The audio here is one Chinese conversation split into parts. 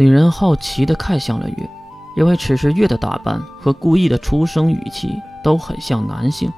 女人好奇地看向了月，因为此时月的打扮和故意的出声语气都很像男性。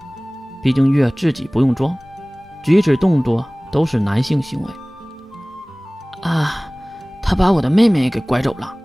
毕竟月自己不用装，举止动作都是男性行为。啊，他把我的妹妹给拐走了。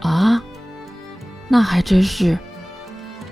啊，那还真是。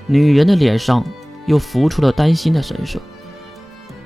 女人的脸上又浮出了担心的神色。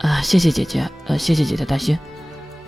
啊，谢谢姐姐，呃，谢谢姐姐担心。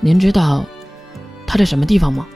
您知道他在什么地方吗？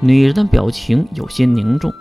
女人的表情有些凝重，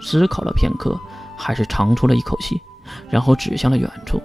思考了片刻，还是长出了一口气。然后指向了远处，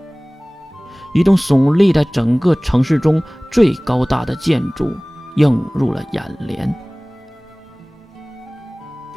一栋耸立在整个城市中最高大的建筑映入了眼帘。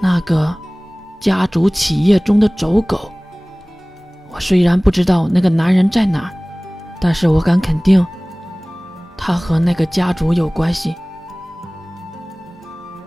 那个家族企业中的走狗。我虽然不知道那个男人在哪，但是我敢肯定，他和那个家族有关系。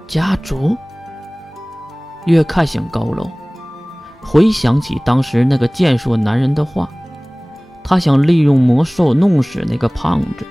家族。越看向高楼。回想起当时那个健硕男人的话，他想利用魔兽弄死那个胖子，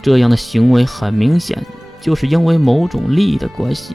这样的行为很明显就是因为某种利益的关系，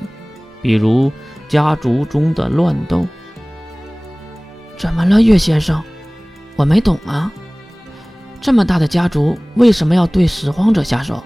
比如家族中的乱斗。怎么了，岳先生？我没懂啊。这么大的家族为什么要对拾荒者下手？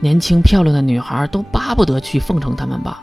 年轻漂亮的女孩都巴不得去奉承他们吧？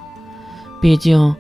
毕竟，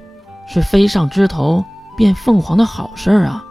是飞上枝头。变凤凰的好事儿啊！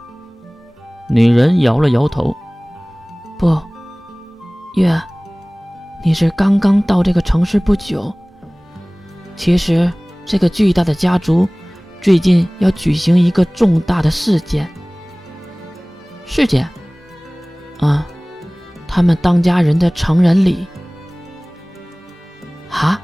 女人摇了摇头。不，月，你是刚刚到这个城市不久。其实，这个巨大的家族最近要举行一个重大的事件。事件？啊，他们当家人的成人礼。啊，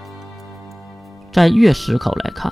在月时口来看。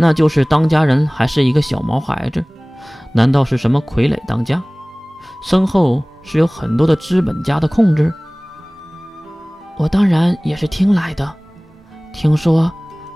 那就是当家人还是一个小毛孩子，难道是什么傀儡当家？身后是有很多的资本家的控制。我当然也是听来的，听说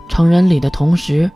成人礼的同时，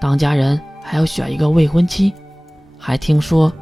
当家人还要选一个未婚妻，还听说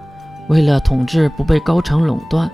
为了统治不被高层垄断，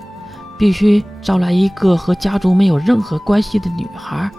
必须招来一个和家族没有任何关系的女孩，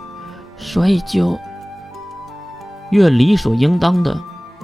所以就。越理所应当的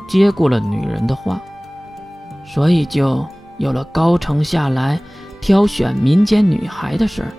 接过了女人的话，所以就有了高层下来挑选民间女孩的事儿。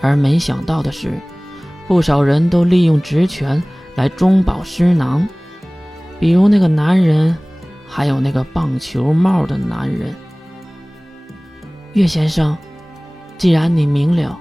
而没想到的是，不少人都利用职权来中饱私囊，比如那个男人，还有那个棒球帽的男人。岳先生，既然你明了，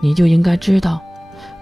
你就应该知道，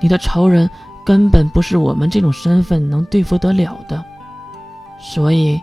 你的仇人。根本不是我们这种身份能对付得了的，所以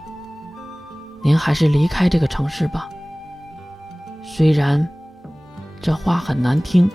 您还是离开这个城市吧。虽然这话很难听，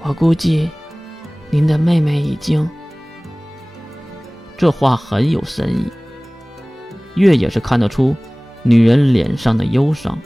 我估计您的妹妹已经……这话很有深意。月也是看得出女人脸上的忧伤，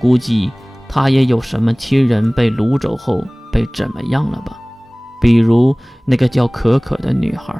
估计她也有什么亲人被掳走后被怎么样了吧。比如那个叫可可的女孩，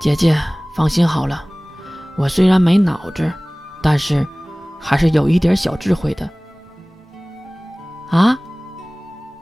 姐姐放心好了，我虽然没脑子，但是还是有一点小智慧的。啊！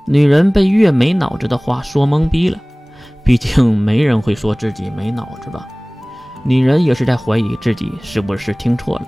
女人被越没脑子的话说懵逼了，毕竟没人会说自己没脑子吧？女人也是在怀疑自己是不是听错了。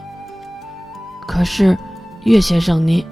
可是，岳先生，你……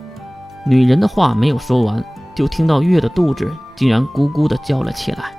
女人的话没有说完，就听到月的肚子。竟然咕咕地叫了起来。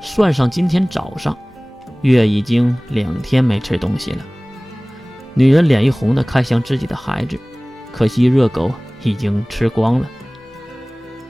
算上今天早上，月已经两天没吃东西了。女人脸一红地看向自己的孩子，可惜热狗已经吃光了。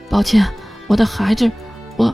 抱歉，我的孩子，我……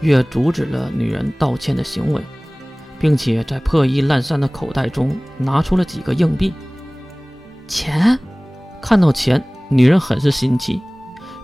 月阻止了女人道歉的行为，并且在破衣烂衫的口袋中拿出了几个硬币。钱？看到钱，女人很是新奇。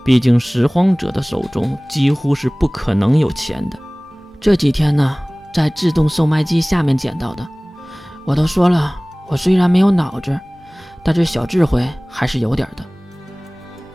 毕竟拾荒者的手中几乎是不可能有钱的。这几天呢，在自动售卖机下面捡到的。我都说了，我虽然没有脑子，但是小智慧还是有点的。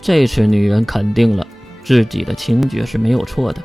这次女人肯定了自己的情觉是没有错的，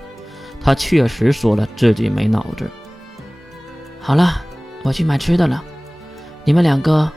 她确实说了自己没脑子。好了，我去买吃的了。你们两个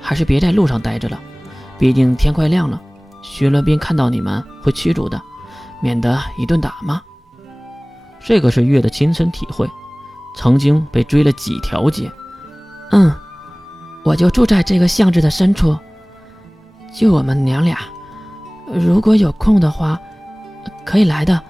还是别在路上待着了，毕竟天快亮了。徐乐斌看到你们会驱逐的，免得一顿打吗？这个是月的亲身体会，曾经被追了几条街。嗯，我就住在这个巷子的深处，就我们娘俩。如果有空的话，可以来的。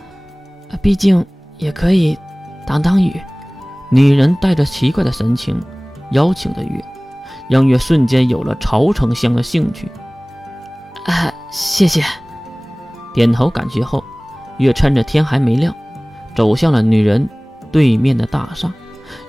毕竟也可以挡挡雨。女人带着奇怪的神情邀请着月，让月瞬间有了朝丞相的兴趣。谢谢。点头感谢后，月趁着天还没亮，走向了女人对面的大厦，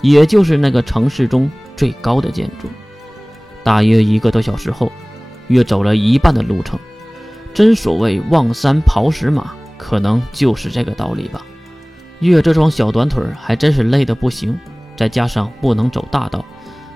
也就是那个城市中最高的建筑。大约一个多小时后，月走了一半的路程。真所谓望山跑死马，可能就是这个道理吧。月这双小短腿还真是累得不行，再加上不能走大道，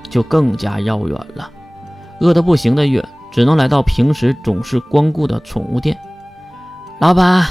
就更加绕远了。饿得不行的月，只能来到平时总是光顾的宠物店。老板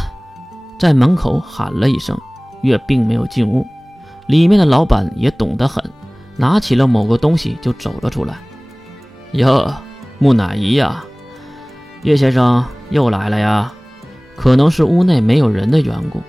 在门口喊了一声，月并没有进屋。里面的老板也懂得很，拿起了某个东西就走了出来。哟，木乃伊呀，岳先生又来了呀？可能是屋内没有人的缘故，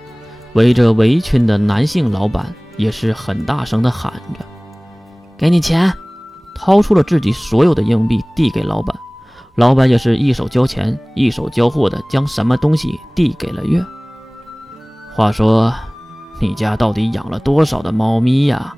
围着围裙的男性老板也是很大声的喊着：“给你钱！”掏出了自己所有的硬币递给老板。老板也是一手交钱一手交货的，将什么东西递给了月。话说，你家到底养了多少的猫咪呀？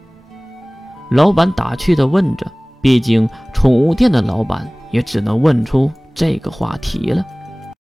老板打趣的问着。毕竟，宠物店的老板也只能问出这个话题了。